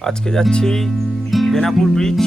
আজকে যাচ্ছি বেনাপুর ব্রিজ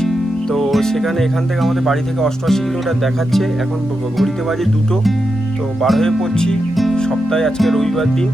তো সেখানে এখান থেকে আমাদের বাড়ি থেকে অষ্টআশি কিলোমিটার দেখাচ্ছে। এখন ঘড়িতে বাজে দুটো, তো বার হয়ে পড়ছি। সপ্তাহে আজকে রবিবার দিন,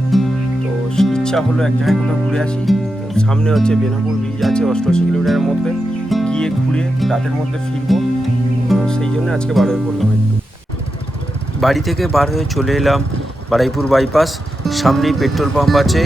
তো ইচ্ছা হলো এক জায়গায় কোথাও ঘুরে আসি। তো সামনে হচ্ছে বেনাপুর ব্রিজ আছে অষ্টআশি কিলোমিটারের মধ্যে। গিয়ে ঘুরে রাতের মধ্যে ফিরবো। সেই জন্য আজকে বার হয়ে পড়লাম একটু। বাড়ি থেকে বার হয়ে চলে এলাম বারাইপুর বাইপাস সামনেই পেট্রোল পাম্প আছে।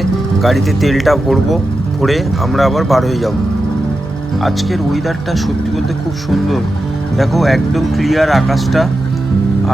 গাড়িতে তেলটা ভরবো। ভরে আমরা আবার বার হয়ে যাব। আজকের ওয়েদারটা সত্যি বলতে খুব সুন্দর। দেখো, একদম ক্লিয়ার আকাশটা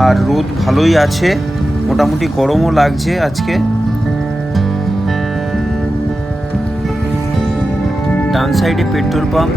আর রোদ ভালোই আছে। মোটামুটি গরমও লাগছে আজকে। ডান সাইডে পেট্রোল পাম্প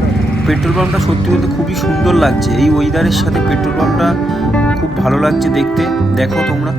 পেট্রোল পাম্পটা সত্যি বলতে খুবই সুন্দর লাগছে। এই ওয়েদারের সাথে পেট্রোল পাম্পটা খুব ভালো লাগছে দেখতে। দেখো তোমরা।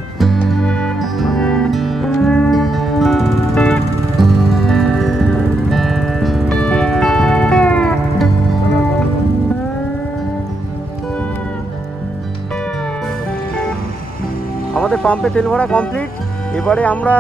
পাম্পে তেল ভরা কমপ্লিট এবারে আমরা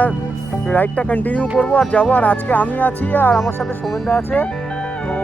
রাইডটা কন্টিনিউ করব আর যাব। আর আজকে আমি আছি আর আমার সাথে সোমেনদা আছে।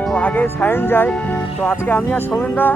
তো আগে সায়ন যায়। তো আজকে আমি আর সোমেনদা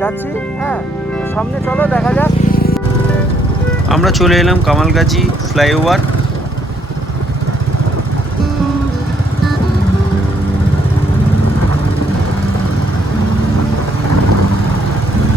যাচ্ছি। হ্যাঁ সামনে চলো, দেখা যাক। আমরা চলে এলাম কামালগাজি ফ্লাইওভার।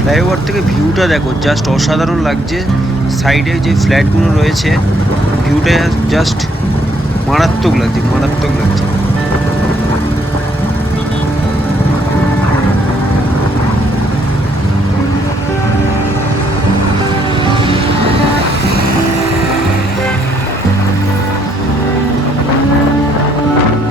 ফ্লাইওভার থেকে ভিউটা দেখো, জাস্ট অসাধারণ লাগছে। সাইডে যে ফ্ল্যাটগুলো রয়েছে ভিউটা জাস্ট মারাত্মক লাগছে মারাত্মক লাগছে।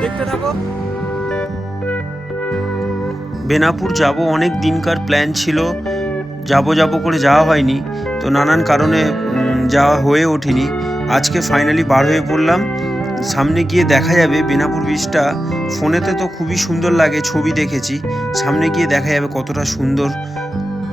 দেখতে থাকো। বেনাপুর যাব, অনেক দিনকার প্ল্যান ছিল। যাব যাব করে যাওয়া হয়নি। তো নানান কারণে যাওয়া হয়ে ওঠেনি। আজকে ফাইনালি বার হয়ে পড়লাম। সামনে গিয়ে দেখা যাবে বেনাপুর বীজটা ফোনেতে তো খুবই সুন্দর লাগে, ছবি দেখেছি। সামনে গিয়ে দেখা যাবে কতটা সুন্দর।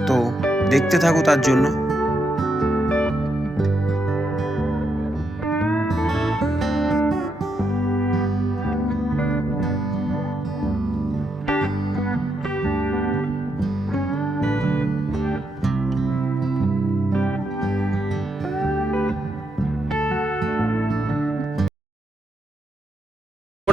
তো দেখতে থাকো তার জন্য।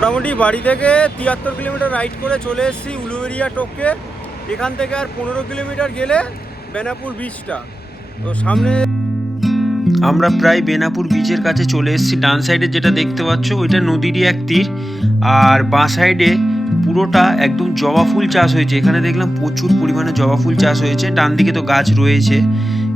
মোটামুটি বাড়ি থেকে তিয়াত্তর কিলোমিটার রাইড করে চলে এসেছি উলুবেরিয়া টোপকে এখান থেকে আর পনেরো কিলোমিটার গেলে বেনাপুর বিচটা তো সামনে আমরা প্রায় বেনাপুর বিচের কাছে চলে এসেছি। ডান সাইডে যেটা দেখতে পাচ্ছ, ওইটা নদীরই এক তীর। আর বাঁ সাইডে পুরোটা একদম জবা ফুল চাষ হয়েছে। এখানে দেখলাম প্রচুর পরিমাণে জবা ফুল চাষ হয়েছে। ডান দিকে তো গাছ রয়েছে।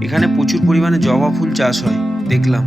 এখানে প্রচুর পরিমাণে জবা ফুল চাষ হয়, দেখলাম।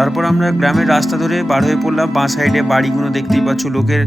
তারপর আমরা গ্রামের রাস্তা ধরে বার হয়ে পড়লাম বাঁ সাইডে বাড়িগুলো দেখতেই পাচ্ছ লোকের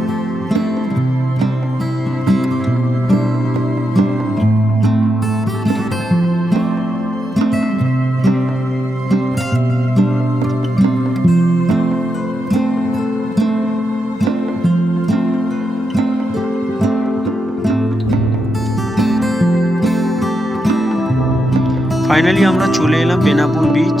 ফাইনালি আমরা চলে এলাম বেনাপুর বিচ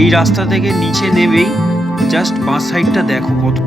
এই রাস্তা থেকে নিচে নেবেই জাস্ট বাঁ সাইডটা দেখো কত।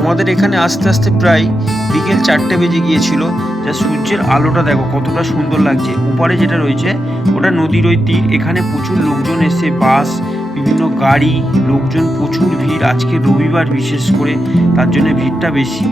আমাদের এখানে আস্তে আস্তে প্রায় বিকেল চারটে বেজে গিয়েছিল। যা সূর্যের আলোটা দেখো কতটা সুন্দর লাগছে। ওপারে যেটা রয়েছে, ওটা নদীর ওই তীর। এখানে প্রচুর লোকজন এসে, বাস, বিভিন্ন গাড়ি, লোকজন, প্রচুর ভিড়। আজকে রবিবার বিশেষ করে, তার জন্য ভিড়টা বেশি।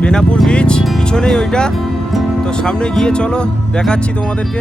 বেনাপুর বিচ পিছনেই ওইটা। তো সামনে গিয়ে চলো দেখাচ্ছি তোমাদেরকে।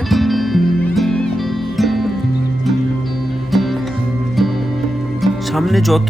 সামনে যত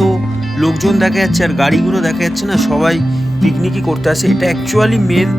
লোকজন দেখা যাচ্ছে আর গাড়িগুলো দেখা যাচ্ছে না সবাই পিকনিকই করতে আসে। এটা অ্যাকচুয়ালি মেন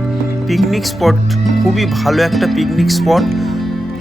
পিকনিক স্পট খুবই ভালো একটা পিকনিক স্পট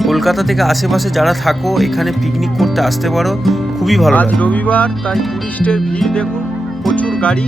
কলকাতা থেকে আশেপাশে যারা থাকো এখানে পিকনিক করতে আসতে পারো খুবই ভালো আজ রবিবার তাই টুরিস্টের ভিড় দেখুন প্রচুর গাড়ি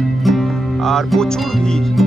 আর প্রচুর ভিড়।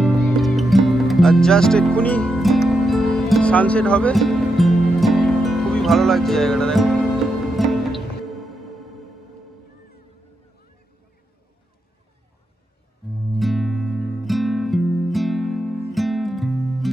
আর জাস্ট এক্ষুনি সানসেট হবে। খুবই ভালো লাগছে জায়গাটা, দেখো।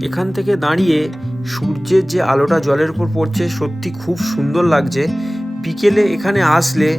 এখান থেকে দাঁড়িয়ে সূর্যের যে আলোটা জলের উপর পড়ছে, সত্যি খুব সুন্দর লাগছে। বিকেলে এখানে আসলে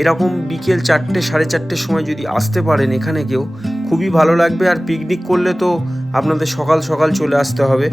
এরকম বিকেল চারটে, সাড়ে চারটের সময় যদি আসতে পারেন এখানে কেউ খুবই ভালো লাগবে আর পিকনিক করলে তো আপনাদের সকাল সকাল চলে আসতে হবে।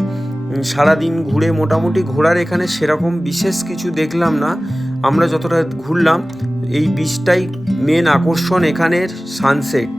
সারাদিন ঘুরে মোটামুটি ঘোরার এখানে সেরকম বিশেষ কিছু দেখলাম না। আমরা যতটা ঘুরলাম, এই বীজটাই মেন আকর্ষণ এখানের সানসেট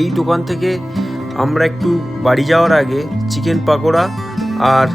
এই দোকান থেকে আমরা একটু বাড়ি যাওয়ার আগে চিকেন পাকোড়া আর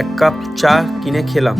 এক কাপ চা কিনে খেলাম।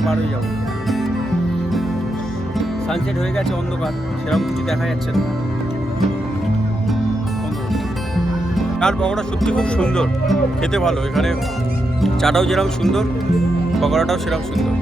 বার হয়ে যাব। সানসেট হয়ে গেছে, অন্ধকার। সেরকম কিছু দেখা যাচ্ছে না। পকোড়া সত্যি খুব সুন্দর। খেতে ভালো। এখানে চাটাও যেরকম সুন্দর, পকোড়াটাও সেরকম সুন্দর।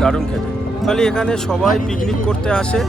দারুণ খেতে। তাহলে এখানে সবাই পিকনিক করতে আসে।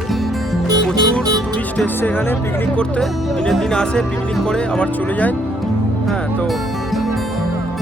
প্রচুর টুরিস্ট এসছে এখানে পিকনিক করতে। দিনের দিন আসে পিকনিক করে আবার চলে যায়। হ্যাঁ তো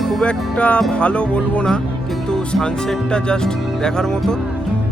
খুব একটা ভালো বলব না, কিন্তু সানসেটটা জাস্ট দেখার মতো।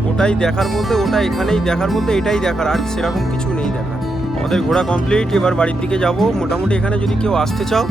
ওটাই দেখার বলতে ওটা এখানেই দেখার বলতে এটাই দেখার, আর সেরকম কিছু নেই দেখার। আমাদের ঘোরা কমপ্লিট এবার বাড়ির দিকে যাব। মোটামুটি এখানে যদি কেউ আসতে চাও,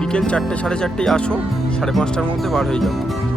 বিকেল চারটে, সাড়ে চারটেই আসো, সাড়ে পাঁচটার মধ্যে বার হয়ে যাও।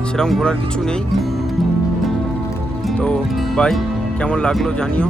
সেরকম ঘোরার কিছু নেই। তো বাই কেমন লাগল জানিও।